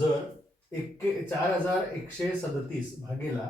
जर एक्के चार हजार एकशे सदतीस भागेला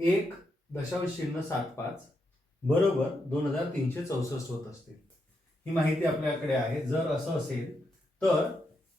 एक दशांश चिन्ह सात पाच बरोबर दोन हजार तीनशे चौसष्ट होत असतील. ही माहिती आपल्याकडे आहे. जर असं असेल तर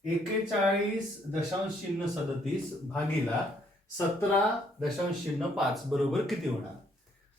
एकेचाळीस दशांश चिन्ह सदतीस भागीला सतरा दशांश चिन्ह पाच बरोबर किती होणार?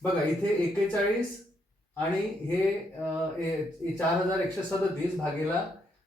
बघा इथे एकेचाळीस आणि हे चार हजार एकशे सदतीस भागीला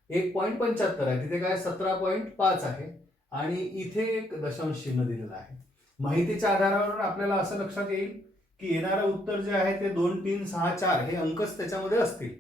एक पॉईंट पंच्याहत्तर आहे. तिथे काय सतरा पॉईंट पाच आहे? आणि इथे एक दशांश चिन्ह दिलेलं आहे. माहितीच्या आधारावर आपल्याला असं लक्षात येईल की येणारं उत्तर जे आहे ते दोन तीन सहा चार हे अंकच त्याच्यामध्ये असतील.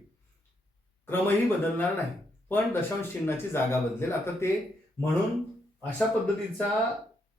क्रमही बदलणार नाही. पण दशांश चिन्हाची जागा बदलेल. आता ते म्हणून अशा पद्धतीचा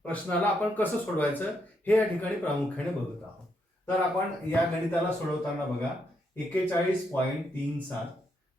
प्रश्नाला आपण कसं सोडवायचं हे या ठिकाणी प्रामुख्याने बघत आहोत. तर आपण या गणिताला सोडवताना बघा. एकेचाळीस पॉईंट तीन सात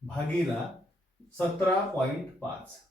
भागीला सतरा पॉईंट पाच.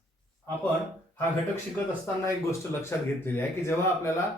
आपण हा घटक शिकत असताना एक गोष्ट लक्षात घेतलेली आहे की जेव्हा आपल्याला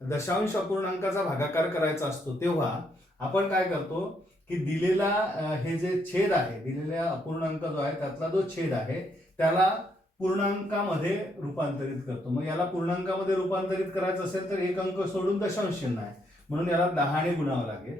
दशांश अपूर्णांकाचा भागाकार करायचा असतो तेव्हा आपण काय करतो की दिलेला हे जे छेद आहे दिलेला अपूर्णांक जो आहे त्यातला जो छेद आहे त्याला पूर्णांकामध्ये रूपांतरित करतो. मग याला पूर्णांकामध्ये रूपांतरित करायचं असेल तर एक अंक सोडून दशांश चिन्ह आहे. म्हणून याला दहाने गुणावं लागेल.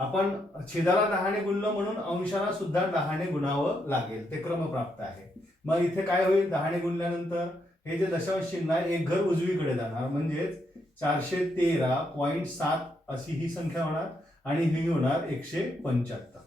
आपण छेदाला दहाने गुणलो म्हणून अंशाला सुद्धा दहाने गुणावं लागेल. ते क्रमप्राप्त आहे. मग इथे काय होईल? दहाने गुणल्यानंतर हे जे दशांश चिन्ह आहे एक घर उजवीकडे जाणार. म्हणजेच चारशे तेरा पॉईंट सात अशी ही संख्या होणार आणि ही होणार एकशे पंच्याहत्तर.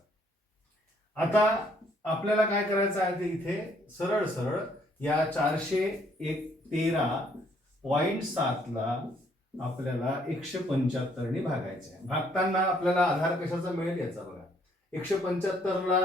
आता आपल्याला काय करायचं आहे ते इथे? सरळ सरळ या चारशे एक तेरा पॉईंट सातला आपल्याला एकशे पंच्याहत्तरने भागायचे आहे. भागताना आपल्याला आधार कशाचा मिळेल याचा बघा. एकशे पंच्याहत्तरला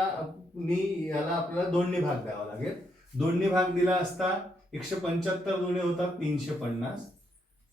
नी याला आपल्याला दोन्ही भाग द्यावा लागेल. दोन्ही भाग दिला असता एकशे पंच्याहत्तर दोन्ही होतात तीनशे पन्नास.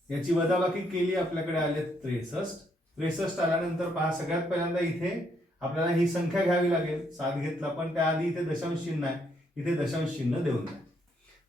याची वजाबाकी केली आपल्याकडे आले त्रेसष्ट. त्रेसष्ट आल्यानंतर पहा सगळ्यात पहिल्यांदा इथे आपल्याला ही संख्या घ्यावी लागेल. सात घेतला पण त्याआधी इथे दशांश चिन्ह आहे. इथे दशांश चिन्ह देऊन द्या.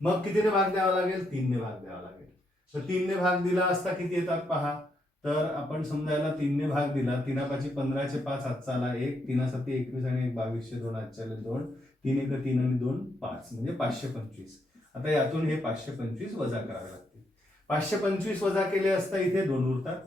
मग कितीने भाग द्यावा लागेल? तीनने भाग द्यावा लागेल. तर तीनने भाग दिला असता किती येतात पहा? तर आपण समजा याला तीनने भाग दिला. तीना पाची पंधराचे पाच हातचाला एक. तीना एकवीस आणि एक बावीसशे दोन हातच्याला दोन. तीन एक तीन आणि दोन पाच. म्हणजे पाचशे पंचवीस. आता यातून हे पाचशे पंचवीस वजा करावे लागते पाचशे पंचवीस वजा केले असता इथे दोन उरतात.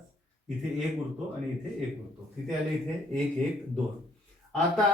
इथे एक उरतो आणि इथे एक उरतो. किती आले इथे? एक एक दोन. आता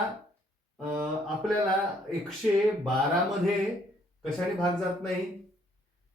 आपल्याला एकशे बारा मध्ये कशाने भाग जात नाही?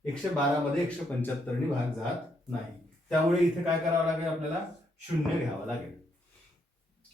एकशे बारामध्ये एकशे पंच्याहत्तरने भाग जात नाही. त्यामुळे इथे काय करावं लागेल आपल्याला? शून्य घ्यावं लागेल.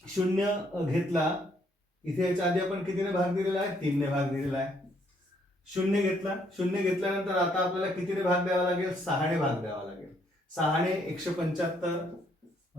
शून्य घेतला इथे याच्या आधी आपण कितीने भाग दिलेला आहे? तीनने भाग दिलेला आहे. शून्य घेतला शून्य घेतल्यानंतर आता आपल्याला कितीने भाग द्यावा लागेल? सहाने भाग द्यावा लागेल. सहाने एकशे पंच्याहत्तर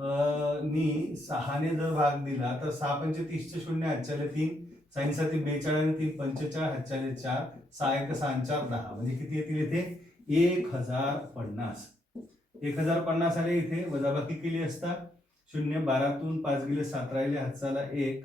अं, नी सहाने जर भाग दिला तर सहा पंचे तीसचे शून्य आजच्याला तीन साईनसाठी बेचाळीस आणि तीन पंचेचाळीस हातच्याले चार सहा एक सहा चार दहा. म्हणजे किती येतील इथे? एक हजार पन्नास. एक हजार पन्नास आले इथे वजाबाकी केली असता शून्य बारातून पाच गेले सात राहिले हातचाला एक.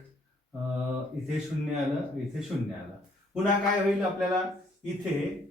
इथे शून्य आलं इथे शून्य आलं. पुन्हा काय होईल आपल्याला? इथे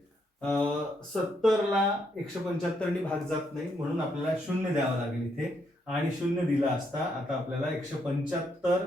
सत्तरला एकशे पंच्याहत्तरनी भाग जात नाही म्हणून आपल्याला शून्य द्यावं लागेल इथे. आणि शून्य दिला असता आता आपल्याला एकशे पंच्याहत्तर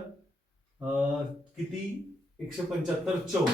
किती? एकशे पंच्याहत्तर चौक.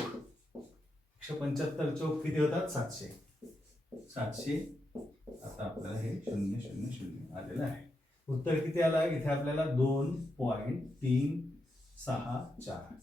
एकशे पंच्याहत्तर चौक किती होतात? सातशे. सातशे. आता आपल्याला हे शून्य शून्य शून्य आलेलं आहे. उत्तर किती आलं? आहे इथे आपल्याला दोन पॉईंट तीन सहा चार.